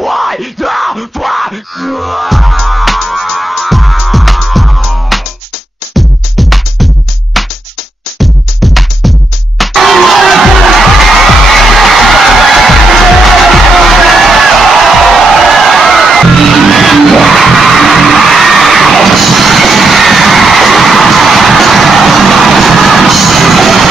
Why?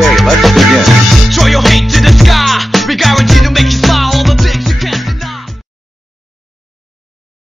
Okay, let's begin. Throw your hate to the sky.